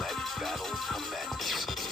Let battle commence.